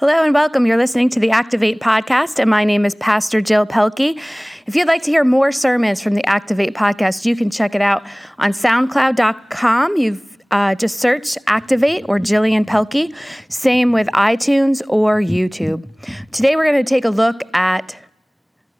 Hello and welcome. You're listening to the Activate podcast, and my name is Pastor Jill Pelkey. If you'd like to hear more sermons from the Activate podcast, you can check it out on SoundCloud.com. You've uh, just search Activate or Jillian Pelkey. Same with iTunes or YouTube. Today we're going to take a look at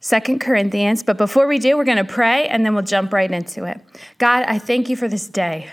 Second Corinthians, but before we do, we're going to pray and then we'll jump right into it. God, I thank you for this day.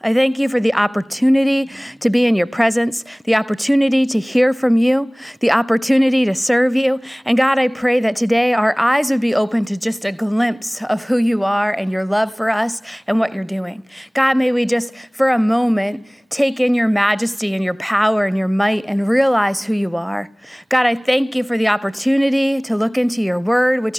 I thank you for the opportunity to be in your presence, the opportunity to hear from you, the opportunity to serve you. And God, I pray that today our eyes would be open to just a glimpse of who you are and your love for us and what you're doing. God, may we just for a moment take in your majesty and your power and your might and realize who you are. God, I thank you for the opportunity to look into your word, which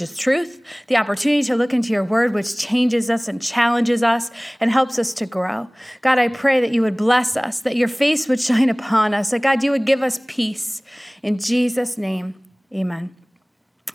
is truth, the opportunity to look into your word, which changes us and challenges us and helps us to grow. God, I pray that you would bless us, that your face would shine upon us, that God, you would give us peace. In Jesus' name, amen.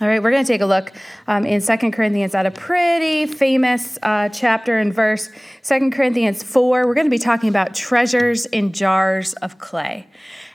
All right, we're going to take a look um, in Second Corinthians at a pretty famous uh, chapter and verse, Second Corinthians 4. We're going to be talking about treasures in jars of clay.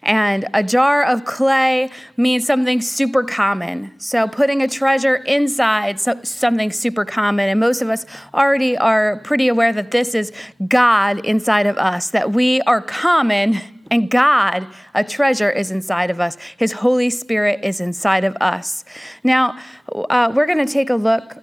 And a jar of clay means something super common. So, putting a treasure inside so, something super common. And most of us already are pretty aware that this is God inside of us, that we are common and God, a treasure, is inside of us. His Holy Spirit is inside of us. Now, uh, we're going to take a look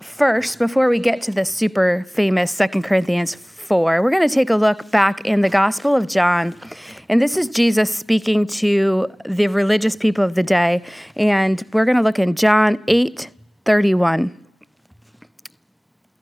first, before we get to the super famous Second Corinthians 4, we're going to take a look back in the Gospel of John. And this is Jesus speaking to the religious people of the day. And we're going to look in John 8 31.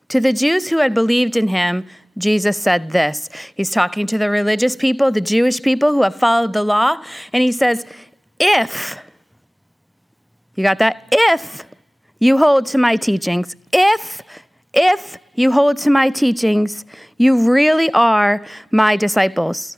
To the Jews who had believed in him, Jesus said this. He's talking to the religious people, the Jewish people who have followed the law, and he says, If, you got that? If you hold to my teachings, if, if you hold to my teachings, you really are my disciples.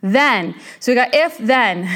Then, so we got if, then.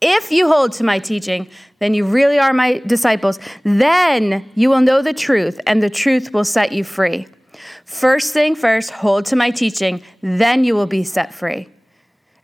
If you hold to my teaching, then you really are my disciples. Then you will know the truth, and the truth will set you free. First thing first, hold to my teaching, then you will be set free.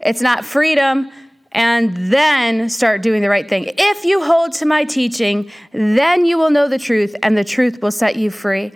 It's not freedom and then start doing the right thing. If you hold to my teaching, then you will know the truth and the truth will set you free.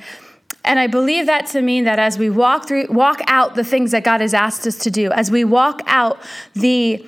And I believe that to mean that as we walk through walk out the things that God has asked us to do, as we walk out the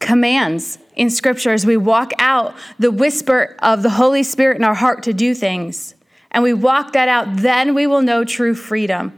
commands in scripture, as we walk out the whisper of the Holy Spirit in our heart to do things, and we walk that out, then we will know true freedom.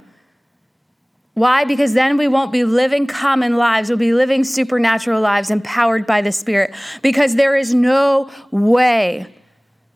Why? Because then we won't be living common lives. We'll be living supernatural lives empowered by the Spirit. Because there is no way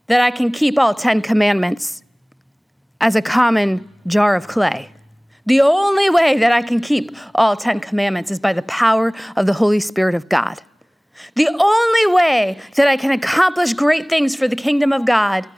that I can keep all 10 commandments as a common jar of clay. The only way that I can keep all 10 commandments is by the power of the Holy Spirit of God. The only way that I can accomplish great things for the kingdom of God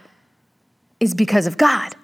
is because of God.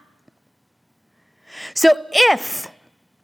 So if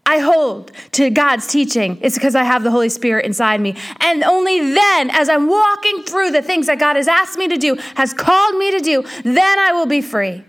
I hold to God's teaching, it's because I have the Holy Spirit inside me. And only then, as I'm walking through the things that God has asked me to do, has called me to do, then I will be free.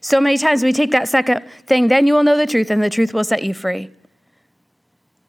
So many times we take that second thing, then you will know the truth, and the truth will set you free.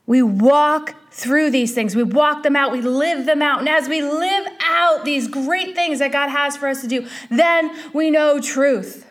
We walk through these things. We walk them out. We live them out. And as we live out these great things that God has for us to do, then we know truth.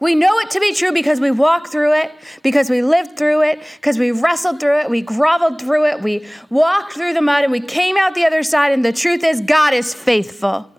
We know it to be true because we walked through it, because we lived through it, because we wrestled through it, we groveled through it, we walked through the mud, and we came out the other side. And the truth is, God is faithful.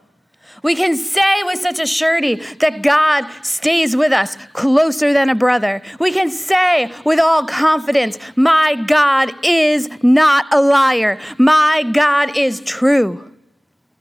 We can say with such a surety that God stays with us closer than a brother. We can say with all confidence, My God is not a liar. My God is true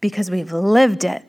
because we've lived it.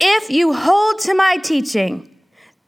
If you hold to my teaching,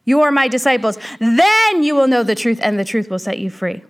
you are my disciples, then you will know the truth and the truth will set you free.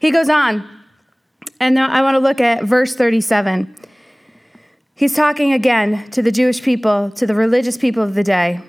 He goes on, and now I want to look at verse 37. He's talking again to the Jewish people, to the religious people of the day.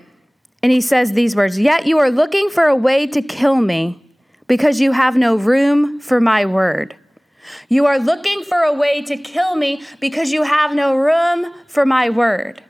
And he says these words Yet you are looking for a way to kill me because you have no room for my word. You are looking for a way to kill me because you have no room for my word.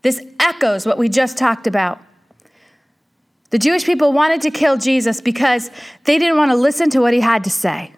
This echoes what we just talked about. The Jewish people wanted to kill Jesus because they didn't want to listen to what he had to say.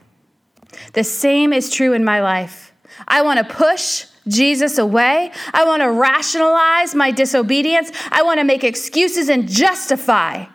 The same is true in my life. I want to push Jesus away. I want to rationalize my disobedience. I want to make excuses and justify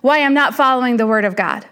why I'm not following the word of God.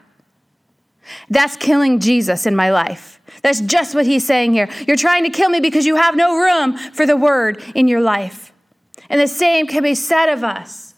That's killing Jesus in my life. That's just what he's saying here. You're trying to kill me because you have no room for the word in your life. And the same can be said of us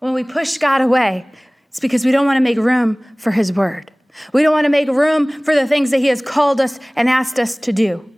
when we push God away. It's because we don't want to make room for his word. We don't want to make room for the things that he has called us and asked us to do.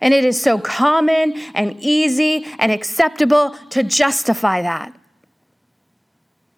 And it is so common and easy and acceptable to justify that.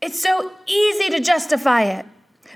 It's so easy to justify it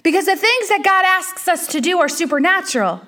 because the things that God asks us to do are supernatural.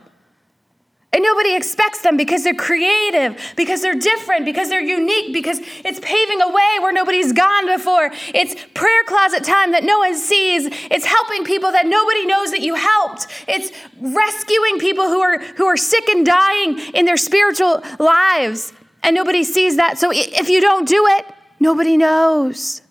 And nobody expects them because they're creative, because they're different, because they're unique, because it's paving a way where nobody's gone before. It's prayer closet time that no one sees. It's helping people that nobody knows that you helped. It's rescuing people who are who are sick and dying in their spiritual lives. And nobody sees that. So if you don't do it, nobody knows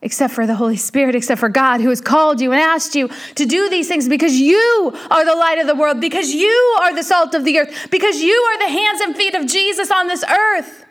except for the Holy Spirit, except for God who has called you and asked you to do these things because you are the light of the world, because you are the salt of the earth, because you are the hands and feet of Jesus on this earth.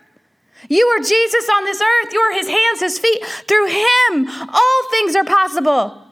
You are Jesus on this earth. You are his hands, his feet. Through him, all things are possible.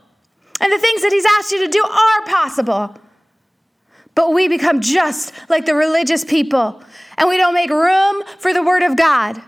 And the things that he's asked you to do are possible. But we become just like the religious people, and we don't make room for the word of God.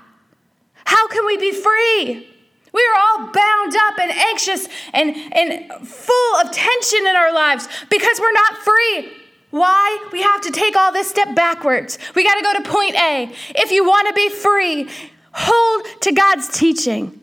How can we be free? We are all bound up and anxious and, and full of tension in our lives because we're not free. Why? We have to take all this step backwards. We got to go to point A. If you want to be free, hold to God's teaching.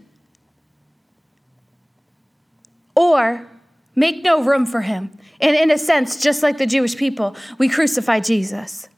Or make no room for him. And in a sense, just like the Jewish people, we crucify Jesus.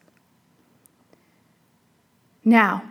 Now,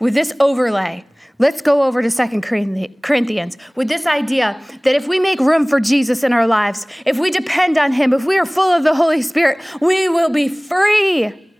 with this overlay, Let's go over to Second Corinthians with this idea that if we make room for Jesus in our lives, if we depend on him, if we are full of the Holy Spirit, we will be free.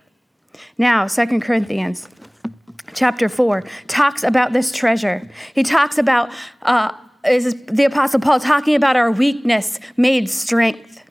Now, Second Corinthians chapter 4 talks about this treasure. He talks about uh, is the Apostle Paul talking about our weakness made strength.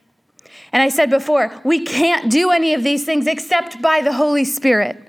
And I said before, we can't do any of these things except by the Holy Spirit.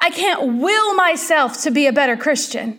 I can't will myself to be a better Christian.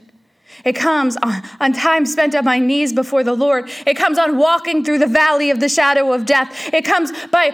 It comes on, on, time spent on my knees before the Lord. It comes on walking through the valley of the shadow of death. It comes by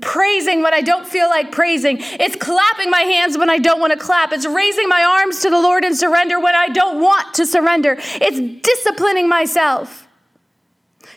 praising when I don't feel like praising. It's clapping my hands when I don't want to clap. It's raising my arms to the Lord in surrender when I don't want to surrender. It's disciplining myself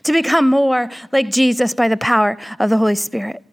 to become more like Jesus by the power of the Holy Spirit.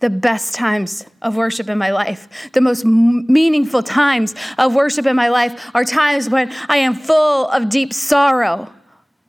The best times of worship in my life, the most meaningful times of worship in my life are times when I am full of deep sorrow,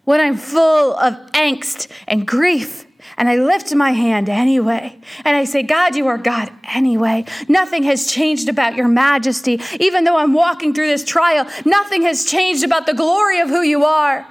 when I'm full of angst and grief. And I lift my hand anyway. And I say, God, you are God anyway. Nothing has changed about your majesty. Even though I'm walking through this trial, nothing has changed about the glory of who you are.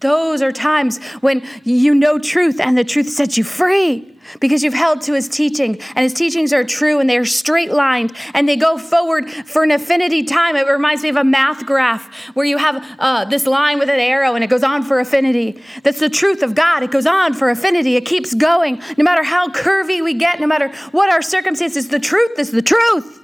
Those are times when you know truth and the truth sets you free because you've held to his teaching and his teachings are true and they are straight lined and they go forward for an affinity time. It reminds me of a math graph where you have uh, this line with an arrow and it goes on for affinity. That's the truth of God. It goes on for affinity. It keeps going. No matter how curvy we get, no matter what our circumstances, the truth is the truth.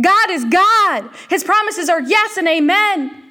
God is God. His promises are yes and amen.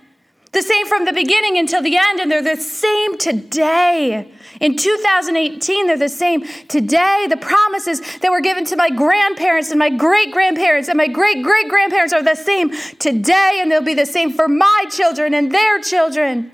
The same from the beginning until the end, and they're the same today. In 2018, they're the same. Today, the promises that were given to my grandparents and my great grandparents and my great great grandparents are the same today, and they'll be the same for my children and their children.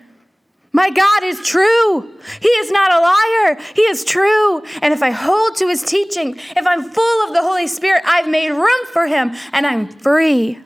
My God is true. He is not a liar. He is true. And if I hold to his teaching, if I'm full of the Holy Spirit, I've made room for him and I'm free.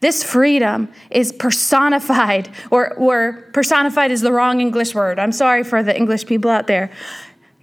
This freedom is personified, or, or personified is the wrong English word. I'm sorry for the English people out there.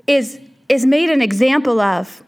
Is, is made an example of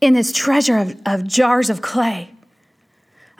in this treasure of, of jars of clay.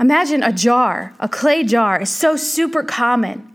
Imagine a jar, a clay jar, is so super common,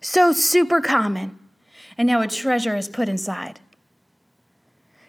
so super common. And now a treasure is put inside.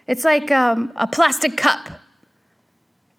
It's like um, a plastic cup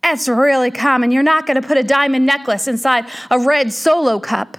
that's really common. You're not going to put a diamond necklace inside a red solo cup.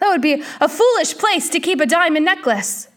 That would be a foolish place to keep a diamond necklace.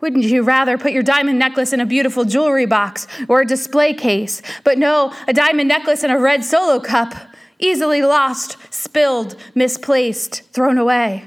Wouldn't you rather put your diamond necklace in a beautiful jewelry box or a display case? But no, a diamond necklace in a red solo cup, easily lost, spilled, misplaced, thrown away.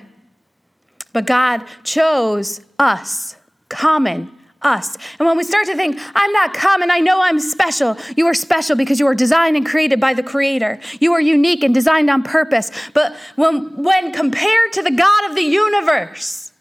But God chose us, common, us. And when we start to think, I'm not common, I know I'm special, you are special because you are designed and created by the Creator. You are unique and designed on purpose. But when, when compared to the God of the universe,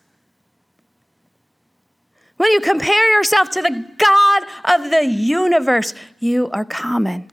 when you compare yourself to the God of the universe, you are common.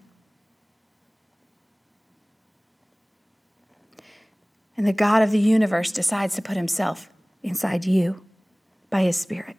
And the God of the universe decides to put himself inside you by his Spirit.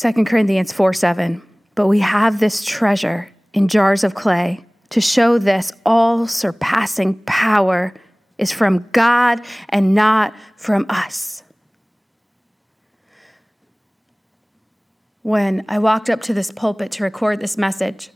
Second Corinthians 4 7. But we have this treasure in jars of clay to show this all surpassing power is from God and not from us. When I walked up to this pulpit to record this message,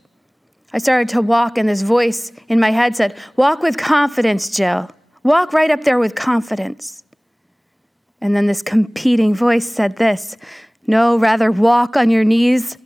I started to walk, and this voice in my head said, Walk with confidence, Jill. Walk right up there with confidence. And then this competing voice said this No, rather walk on your knees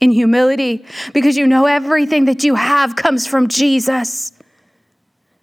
in humility because you know everything that you have comes from Jesus.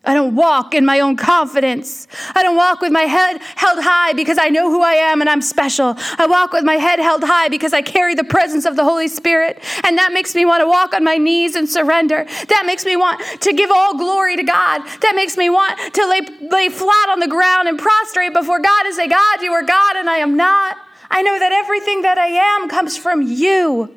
I don't walk in my own confidence. I don't walk with my head held high because I know who I am and I'm special. I walk with my head held high because I carry the presence of the Holy Spirit. And that makes me want to walk on my knees and surrender. That makes me want to give all glory to God. That makes me want to lay, lay flat on the ground and prostrate before God and say, God, you are God and I am not. I know that everything that I am comes from you.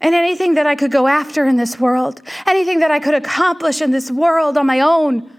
And anything that I could go after in this world, anything that I could accomplish in this world on my own,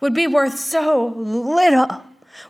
would be worth so little,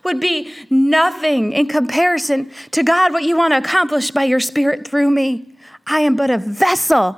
would be nothing in comparison to God, what you want to accomplish by your Spirit through me. I am but a vessel.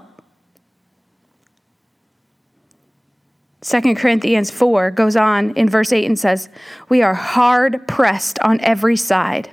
2 Corinthians 4 goes on in verse 8 and says, We are hard pressed on every side,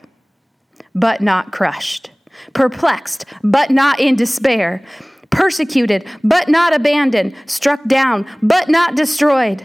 but not crushed. Perplexed, but not in despair, persecuted, but not abandoned, struck down, but not destroyed.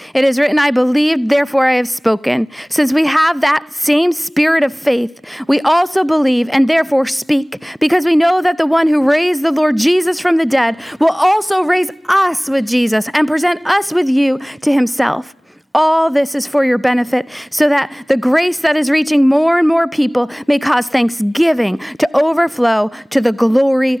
It is written, I believed, therefore I have spoken. Since we have that same spirit of faith, we also believe and therefore speak, because we know that the one who raised the Lord Jesus from the dead will also raise us with Jesus and present us with you to himself. All this is for your benefit, so that the grace that is reaching more and more people may cause thanksgiving to overflow to the glory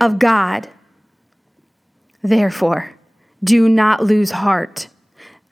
of God. Therefore, do not lose heart.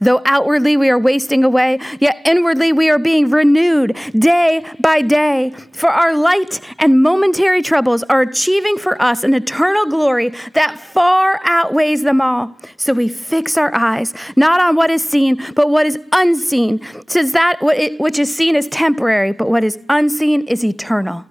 Though outwardly we are wasting away, yet inwardly we are being renewed day by day. For our light and momentary troubles are achieving for us an eternal glory that far outweighs them all. So we fix our eyes not on what is seen, but what is unseen, since that which is seen is temporary, but what is unseen is eternal.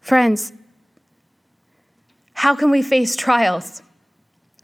Friends, how can we face trials?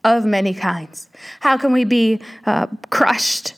Of many kinds? How can we be uh, crushed,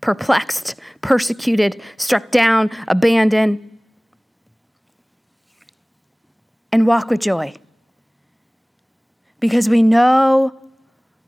perplexed, persecuted, struck down, abandoned, and walk with joy? Because we know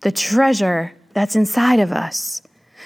the treasure that's inside of us.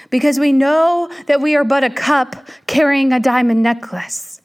Because we know that we are but a cup carrying a diamond necklace.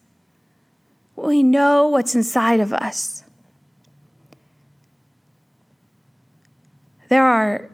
We know what's inside of us. There are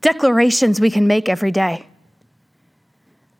declarations we can make every day.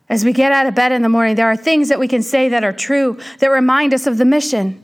As we get out of bed in the morning, there are things that we can say that are true, that remind us of the mission.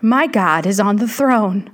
My God is on the throne.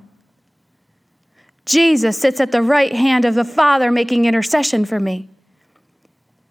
Jesus sits at the right hand of the Father making intercession for me.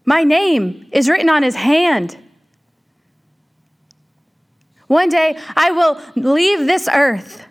My name is written on his hand. One day I will leave this earth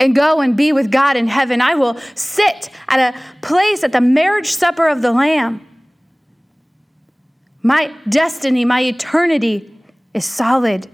and go and be with God in heaven. I will sit at a place at the marriage supper of the Lamb. My destiny, my eternity is solid.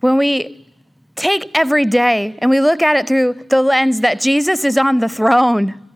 When we take every day and we look at it through the lens that Jesus is on the throne,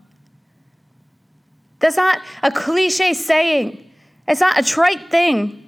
that's not a cliche saying, it's not a trite thing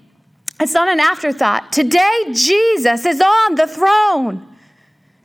it's not an afterthought. Today, Jesus is on the throne.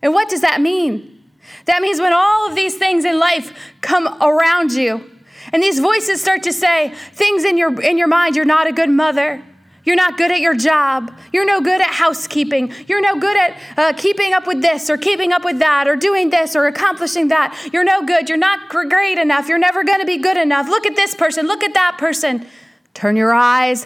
And what does that mean? That means when all of these things in life come around you, and these voices start to say things in your, in your mind you're not a good mother. You're not good at your job. You're no good at housekeeping. You're no good at uh, keeping up with this or keeping up with that or doing this or accomplishing that. You're no good. You're not great enough. You're never going to be good enough. Look at this person. Look at that person. Turn your eyes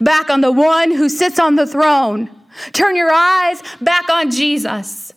back on the one who sits on the throne. Turn your eyes back on Jesus.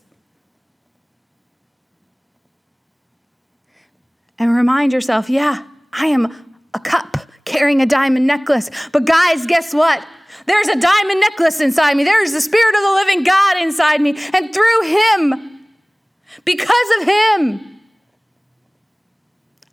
And remind yourself, yeah, I am a cup carrying a diamond necklace. But guys, guess what? There's a diamond necklace inside me. There's the Spirit of the living God inside me. And through Him, because of Him,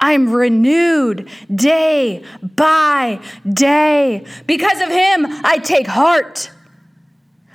I'm renewed day by day. Because of Him, I take heart.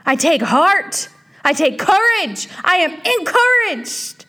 I take heart. I take courage. I am encouraged.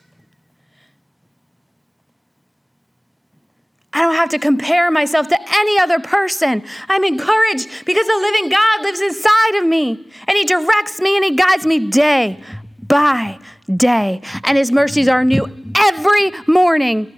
I don't have to compare myself to any other person. I'm encouraged because the living God lives inside of me and He directs me and He guides me day by day. And His mercies are new every morning.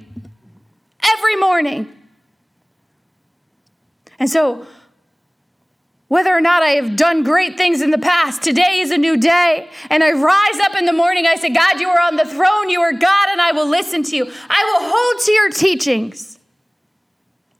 Every morning. And so, whether or not I have done great things in the past, today is a new day. And I rise up in the morning. I say, God, you are on the throne. You are God, and I will listen to you. I will hold to your teachings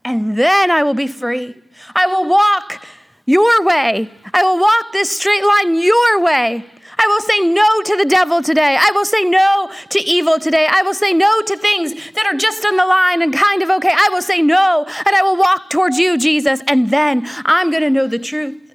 and then I will be free. I will walk your way. I will walk this straight line your way. I will say no to the devil today. I will say no to evil today. I will say no to things that are just on the line and kind of okay. I will say no and I will walk towards you, Jesus. And then I'm going to know the truth.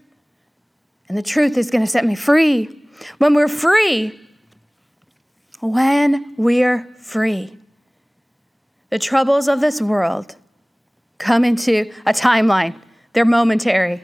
And the truth is going to set me free. When we're free, when we're free, the troubles of this world come into a timeline. They're momentary.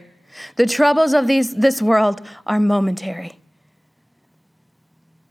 The troubles of these, this world are momentary.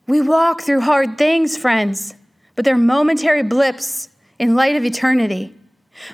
We walk through hard things, friends, but they're momentary blips in light of eternity.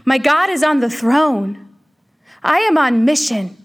My God is on the throne. I am on mission.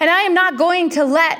And I am not going to let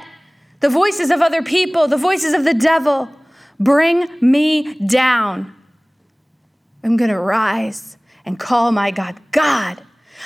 the voices of other people, the voices of the devil, bring me down. I'm going to rise and call my God God.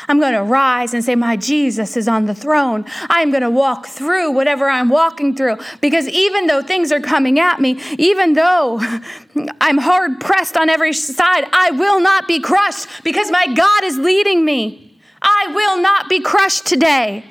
I'm going to rise and say, My Jesus is on the throne. I'm going to walk through whatever I'm walking through because even though things are coming at me, even though I'm hard pressed on every side, I will not be crushed because my God is leading me. I will not be crushed today.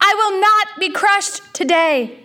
I will not be crushed today.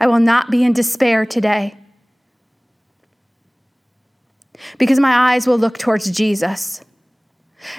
I will not be in despair today because my eyes will look towards Jesus.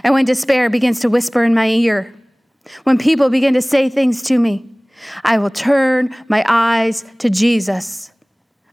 And when despair begins to whisper in my ear, when people begin to say things to me, I will turn my eyes to Jesus.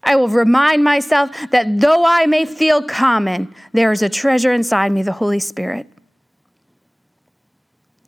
I will remind myself that though I may feel common, there is a treasure inside me, the Holy Spirit.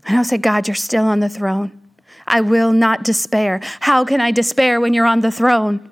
And I'll say, God, you're still on the throne. I will not despair. How can I despair when you're on the throne?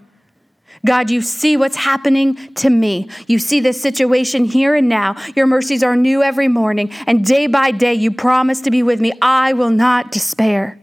God, you see what's happening to me. You see this situation here and now. Your mercies are new every morning, and day by day you promise to be with me. I will not despair.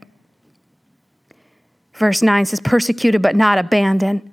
Verse 9 says, persecuted but not abandoned.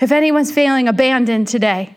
If anyone's feeling abandoned today,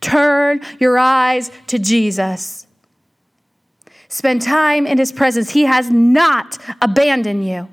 turn your eyes to Jesus. Spend time in his presence. He has not abandoned you.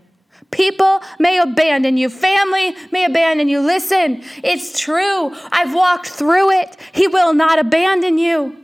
People may abandon you. Family may abandon you. Listen, it's true. I've walked through it. He will not abandon you.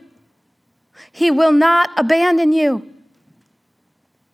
He will not abandon you.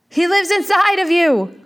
He lives inside of you.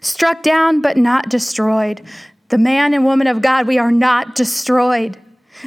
Struck down, but not destroyed. The man and woman of God, we are not destroyed.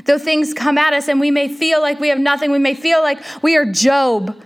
Though things come at us and we may feel like we have nothing, we may feel like we are Job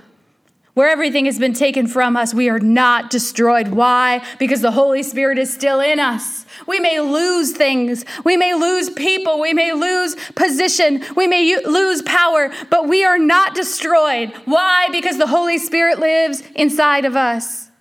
where everything has been taken from us, we are not destroyed. Why? Because the Holy Spirit is still in us. We may lose things. We may lose people. We may lose position. We may lose power, but we are not destroyed. Why? Because the Holy Spirit lives inside of us.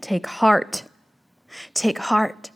Take heart. Take heart.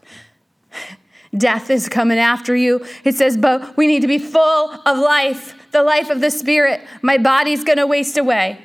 Death is coming after you. It says, but we need to be full of life, the life of the Spirit. My body's to waste away.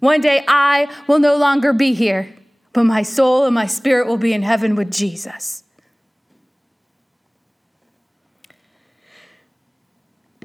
One day I will no longer be here, but my soul and my spirit will be in heaven with Jesus.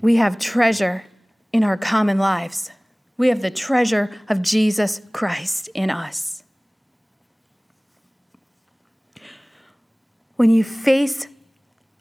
We have treasure in our common lives. We have the treasure of Jesus Christ in us. When you face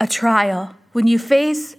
a trial, when you face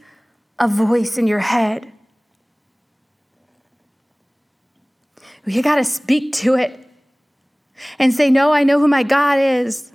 a voice in your head, you got to speak to it and say, No, I know who my God is.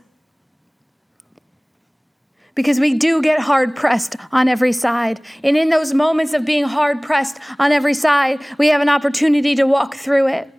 Because we do get hard pressed on every side. And in those moments of being hard pressed on every side, we have an opportunity to walk through it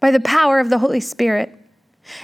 by the power of the Holy Spirit.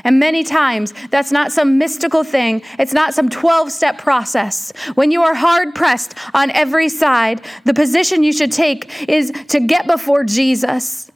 And many times, that's not some mystical thing. It's not some 12 step process. When you are hard pressed on every side, the position you should take is to get before Jesus.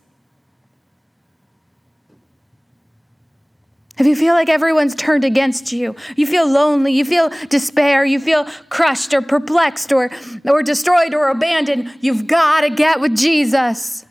If you feel like everyone's turned against you, you feel lonely, you feel despair, you feel crushed or perplexed or, or destroyed or abandoned, you've got to get with Jesus.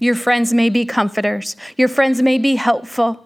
Your friends may be comforters, your friends may be helpful.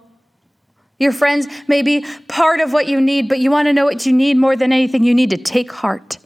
Your friends may be part of what you need, but you want to know what you need more than anything. You need to take heart.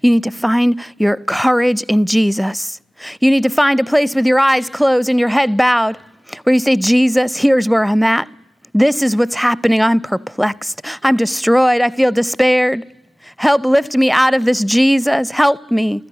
You need to find your courage in Jesus. You need to find a place with your eyes closed and your head bowed where you say, Jesus, here's where I'm at. This is what's happening. I'm perplexed. I'm destroyed. I feel despaired. Help lift me out of this, Jesus. Help me.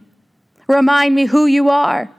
Remind me who you are.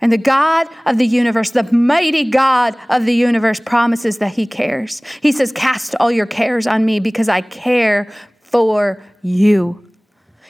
And the God of the universe, the mighty God of the universe, promises that He cares. He says, Cast all your cares on me because I care for you.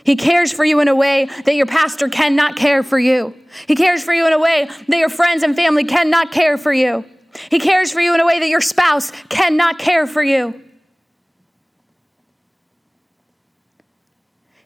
He cares for you in a way that your pastor cannot care for you. He cares for you in a way that your friends and family cannot care for you. He cares for you in a way that your spouse cannot care for you.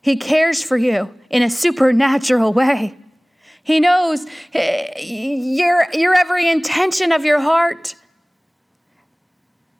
He cares for you in a supernatural way. He knows eh, your, your every intention of your heart.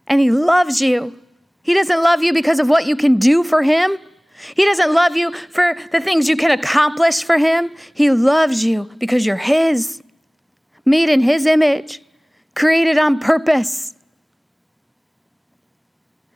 And He loves you. He doesn't love you because of what you can do for Him. He doesn't love you for the things you can accomplish for Him. He loves you because you're His, made in His image, created on purpose.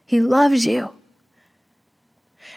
He loves you.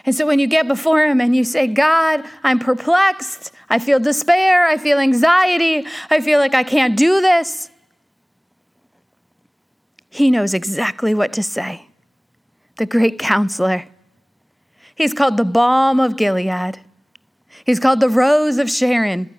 And so when you get before Him and you say, God, I'm perplexed, I feel despair, I feel anxiety, I feel like I can't do this, He knows exactly what to say. The great counselor. He's called the balm of Gilead. He's called the rose of Sharon,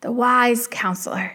the wise counselor.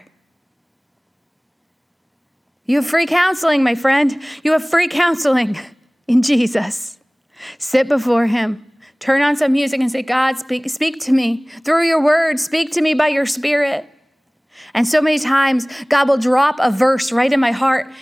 You have free counseling, my friend. You have free counseling in Jesus. Sit before him. Turn on some music and say, God, speak, speak to me through your word. Speak to me by your spirit. And so many times, God will drop a verse right in my heart.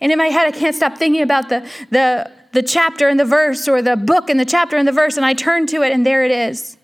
And in my head, I can't stop thinking about the, the, the chapter and the verse or the book and the chapter and the verse. And I turn to it, and there it is.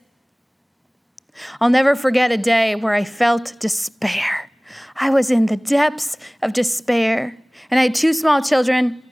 I'll never forget a day where I felt despair. I was in the depths of despair. And I had two small children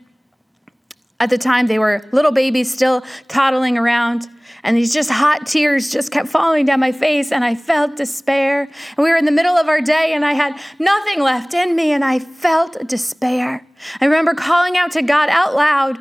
at the time, they were little babies still toddling around. And these just hot tears just kept falling down my face, and I felt despair. And we were in the middle of our day, and I had nothing left in me, and I felt despair. I remember calling out to God out loud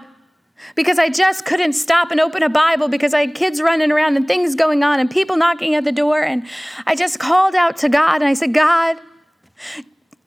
because I just couldn't stop and open a Bible because I had kids running around and things going on and people knocking at the door. And I just called out to God, and I said, God,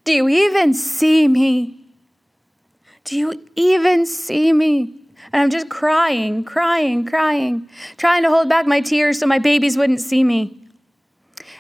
do you even see me? Do you even see me? And I'm just crying, crying, crying, trying to hold back my tears so my babies wouldn't see me.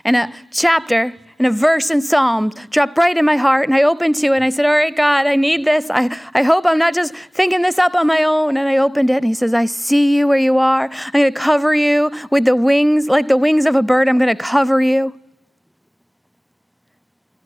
And a chapter and a verse in Psalms dropped right in my heart, and I opened to it, and I said, All right, God, I need this. I, I hope I'm not just thinking this up on my own. And I opened it, and He says, I see you where you are. I'm going to cover you with the wings, like the wings of a bird. I'm going to cover you.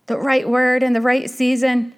The right word in the right season.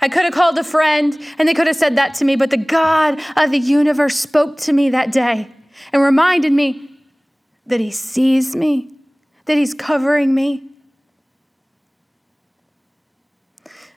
I could have called a friend and they could have said that to me, but the God of the universe spoke to me that day and reminded me that He sees me, that He's covering me.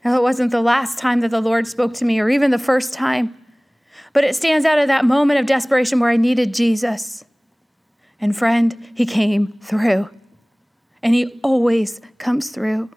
And it wasn't the last time that the Lord spoke to me, or even the first time. But it stands out at that moment of desperation where I needed Jesus. And friend, he came through. And he always comes through.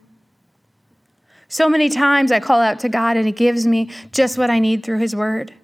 So many times I call out to God and he gives me just what I need through his word.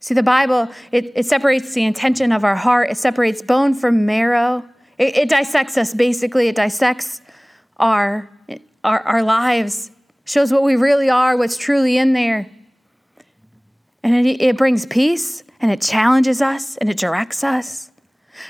See, the Bible, it, it separates the intention of our heart, it separates bone from marrow. It, it dissects us, basically. It dissects our, our, our lives, shows what we really are, what's truly in there. And it, it brings peace and it challenges us and it directs us.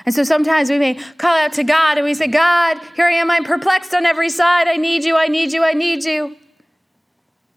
And so sometimes we may call out to God and we say, God, here I am, I'm perplexed on every side. I need you, I need you, I need you.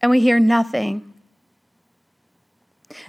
And we hear nothing.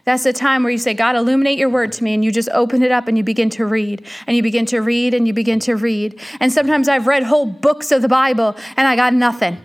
That's the time where you say, God, illuminate your word to me. And you just open it up and you begin to read. And you begin to read and you begin to read. And sometimes I've read whole books of the Bible and I got nothing.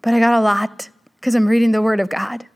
But I got a lot because I'm reading the word of God.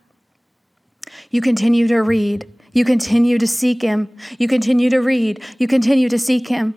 You continue to read. You continue to seek him. You continue to read. You continue to seek him.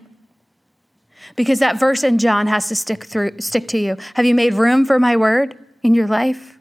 Because that verse in John has to stick through stick to you. Have you made room for my word in your life?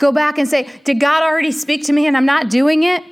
Go back and say, Did God already speak to me and I'm not doing it?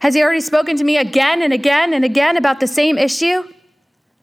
Has He already spoken to me again and again and again about the same issue?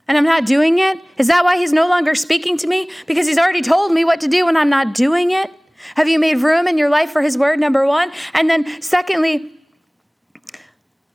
And I'm not doing it? Is that why He's no longer speaking to me? Because He's already told me what to do and I'm not doing it? Have you made room in your life for His word, number one? And then, secondly,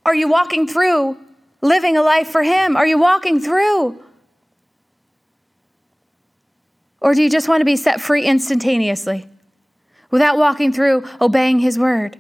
are you walking through living a life for Him? Are you walking through? Or do you just want to be set free instantaneously? Without walking through obeying His word.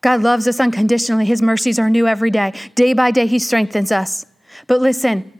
God loves us unconditionally. His mercies are new every day. Day by day, He strengthens us. But listen,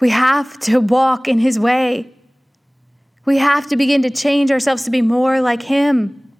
we have to walk in His way. We have to begin to change ourselves to be more like Him.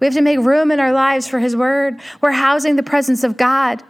We have to make room in our lives for His Word. We're housing the presence of God.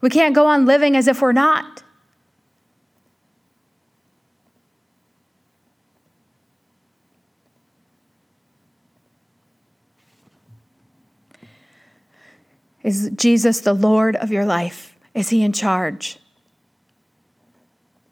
We can't go on living as if we're not. Is Jesus the Lord of your life? Is he in charge?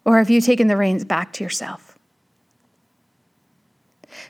Or have you taken the reins back to yourself?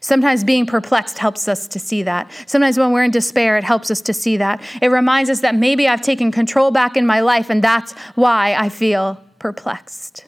Sometimes being perplexed helps us to see that. Sometimes when we're in despair, it helps us to see that. It reminds us that maybe I've taken control back in my life, and that's why I feel perplexed.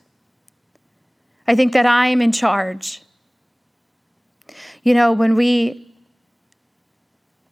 I think that I am in charge. You know, when we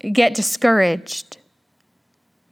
get discouraged,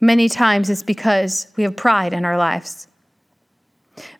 Many times it's because we have pride in our lives.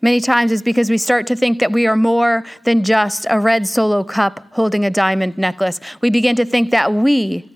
Many times it's because we start to think that we are more than just a red solo cup holding a diamond necklace. We begin to think that we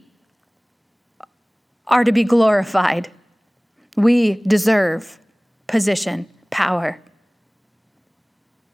are to be glorified. We deserve position, power.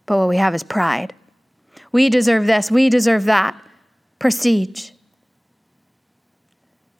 But what we have is pride. We deserve this, we deserve that. Prestige,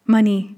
money,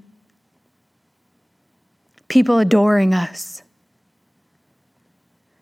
people adoring us.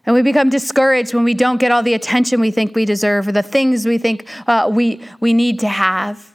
And we become discouraged when we don't get all the attention we think we deserve or the things we think uh, we, we need to have.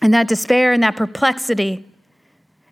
And that despair and that perplexity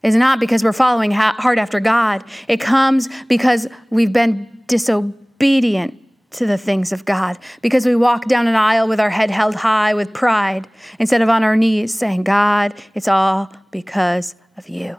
is not because we're following hard after God, it comes because we've been disobedient to the things of God, because we walk down an aisle with our head held high with pride instead of on our knees saying, God, it's all because of you.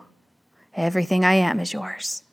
Everything I am is yours.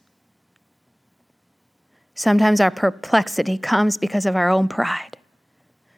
Sometimes our perplexity comes because of our own pride.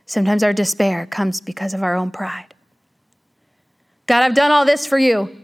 Sometimes our despair comes because of our own pride. God, I've done all this for you.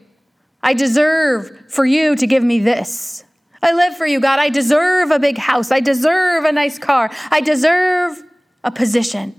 I deserve for you to give me this. I live for you, God. I deserve a big house. I deserve a nice car. I deserve a position.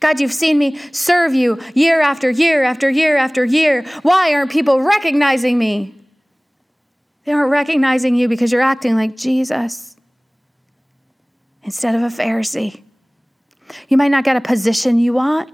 God, you've seen me serve you year after year after year after year. Why aren't people recognizing me? They aren't recognizing you because you're acting like Jesus instead of a Pharisee. You might not get a position you want.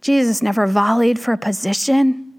Jesus never volleyed for a position,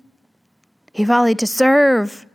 he volleyed to serve,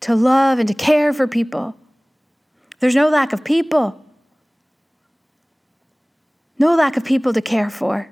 to love, and to care for people. There's no lack of people, no lack of people to care for,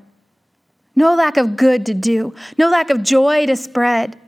no lack of good to do, no lack of joy to spread.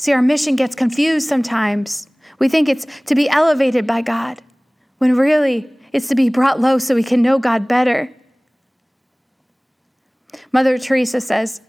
See, our mission gets confused sometimes. We think it's to be elevated by God, when really it's to be brought low so we can know God better. Mother Teresa says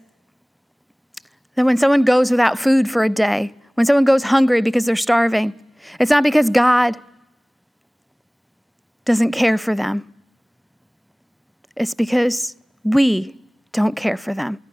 that when someone goes without food for a day, when someone goes hungry because they're starving, it's not because God doesn't care for them, it's because we don't care for them.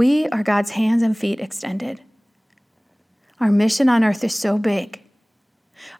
We are God's hands and feet extended. Our mission on earth is so big.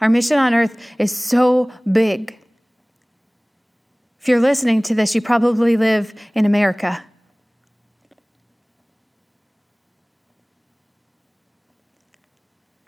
Our mission on earth is so big. If you're listening to this, you probably live in America.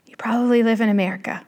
You probably live in America.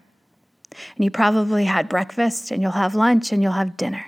And you probably had breakfast, and you'll have lunch, and you'll have dinner.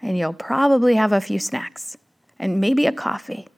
And you'll probably have a few snacks, and maybe a coffee,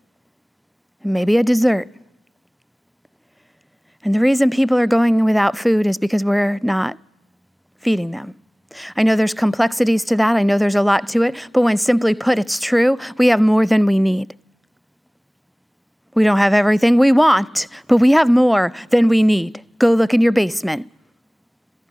and maybe a dessert. And the reason people are going without food is because we're not feeding them. I know there's complexities to that. I know there's a lot to it. But when simply put, it's true, we have more than we need. We don't have everything we want, but we have more than we need. Go look in your basement.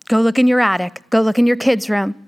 Go look in your attic. Go look in your kids' room.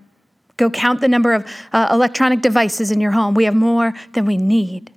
Go count the number of uh, electronic devices in your home. We have more than we need.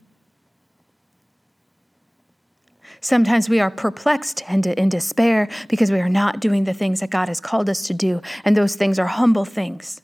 Sometimes we are perplexed and in despair because we are not doing the things that God has called us to do, and those things are humble things.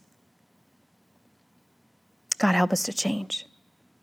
God, help us to change.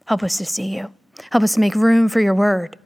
Help us to see you. Help us to make room for your word.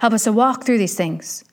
Help us to walk through these things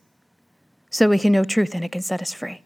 so we can know truth and it can set us free.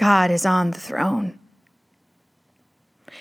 God is on the throne.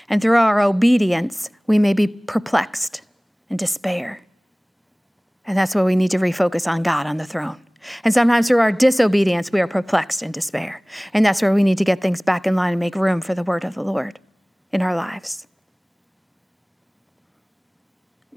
And through our obedience, we may be perplexed and despair. And that's where we need to refocus on God on the throne. And sometimes through our disobedience, we are perplexed and despair. And that's where we need to get things back in line and make room for the word of the Lord in our lives.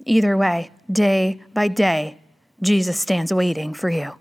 Either way, day by day, Jesus stands waiting for you.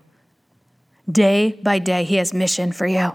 Day by day, He has mission for you.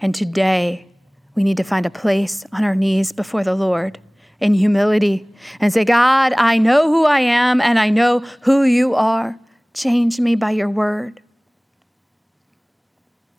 And today, we need to find a place on our knees before the Lord in humility and say, God, I know who I am and I know who you are. Change me by your word.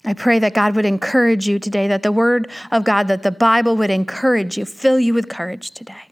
I pray that God would encourage you today, that the word of God, that the Bible would encourage you, fill you with courage today.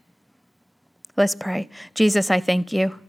Let's pray. Jesus, I thank you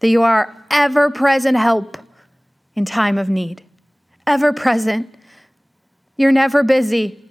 that you are ever present help in time of need, ever present. You're never busy.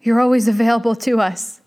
You're always available to us.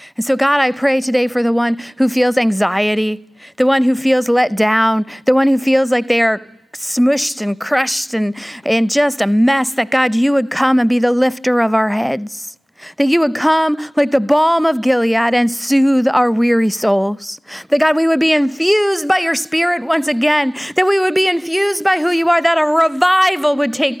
And so, God, I pray today for the one who feels anxiety, the one who feels let down, the one who feels like they are smushed and crushed and, and just a mess, that God, you would come and be the lifter of our heads that you would come like the balm of Gilead and soothe our weary souls. That God, we would be infused by your spirit once again, that we would be infused by who you are, that a revival would take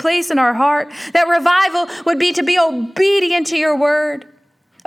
place in our heart. That revival would be to be obedient to your word.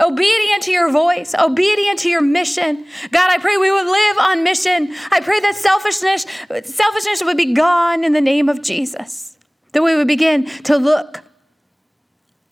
Obedient to your voice, obedient to your mission. God, I pray we would live on mission. I pray that selfishness, selfishness would be gone in the name of Jesus. That we would begin to look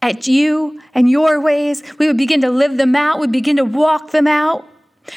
at you and your ways. We would begin to live them out. We would begin to walk them out.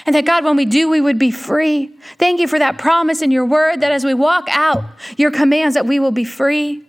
And that God, when we do, we would be free. Thank you for that promise in your word that as we walk out your commands, that we will be free.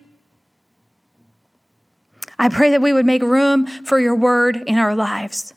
I pray that we would make room for your word in our lives.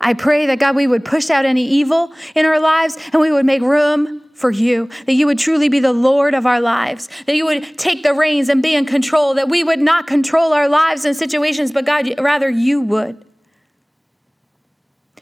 I pray that God, we would push out any evil in our lives and we would make room for you, that you would truly be the Lord of our lives, that you would take the reins and be in control, that we would not control our lives and situations, but God, rather you would.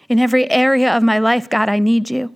In every area of my life, God, I need you.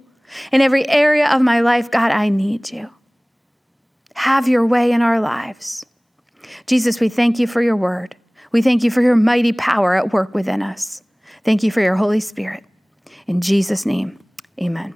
In every area of my life, God, I need you. Have your way in our lives. Jesus, we thank you for your word. We thank you for your mighty power at work within us. Thank you for your Holy Spirit. In Jesus' name, amen.